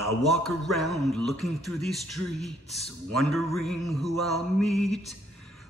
I walk around looking through these streets, wondering who I'll meet.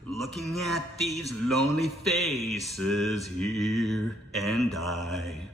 Looking at these lonely faces here, and I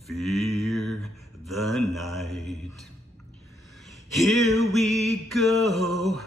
fear the night. Here we go,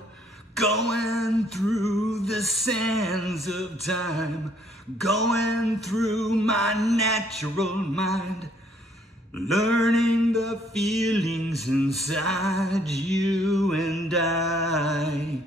going through the sands of time, going through my natural mind. Learning the feelings inside you and I.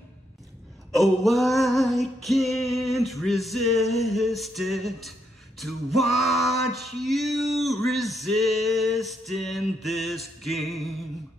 Oh, I can't resist it to watch you resist in this game.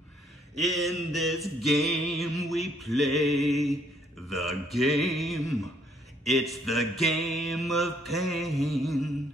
In this game, we play the game. It's the game of pain.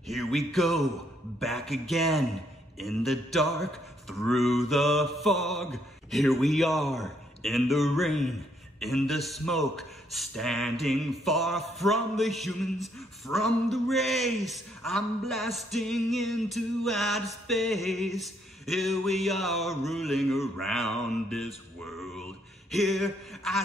Here we go back again in the dark through the fog. Here we are in the rain, in the smoke, standing far from the humans, from the race. I'm blasting into outer space. Here we are ruling around this world. Here I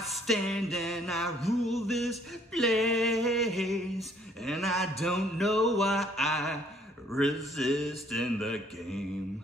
stand and I rule this place. And I don't know why I resist in the game.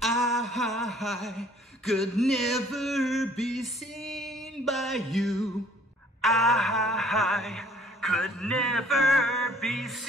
I could never be seen by you. I could never be seen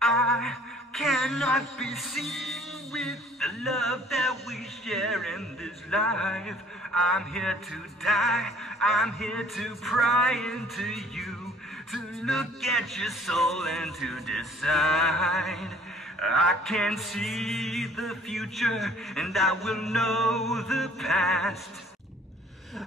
I cannot be seen with the love that we share in this life. I'm here to die. I'm here to pry into you, to look at your soul and to decide. I can see the future and I will know the past.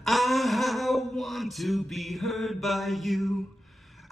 I want to be heard by you.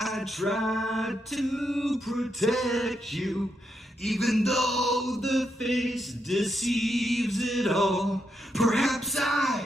I try to protect you, even though the face deceives it all. Perhaps I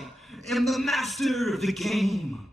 am the master of the game.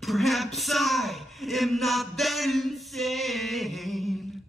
Perhaps I am not that insane.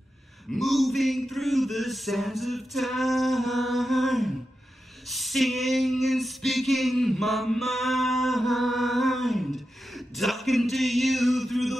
Moving through the sands of time, singing and speaking my mind. Talking to you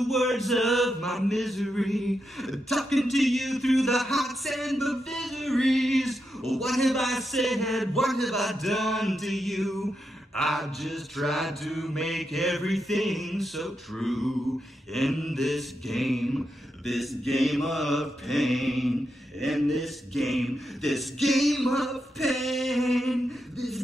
words of my misery. Talking to you through the hot and the miseries. What have I said? What have I done to you? I just tried to make everything so true in this game, this game of pain. In this game, this game of pain, this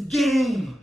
game,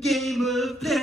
game of pain,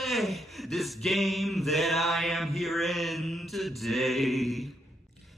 play. This game that I am here in today.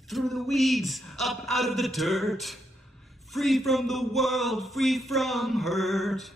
Through the weeds, up out of the dirt. Free from the world, free from hurt.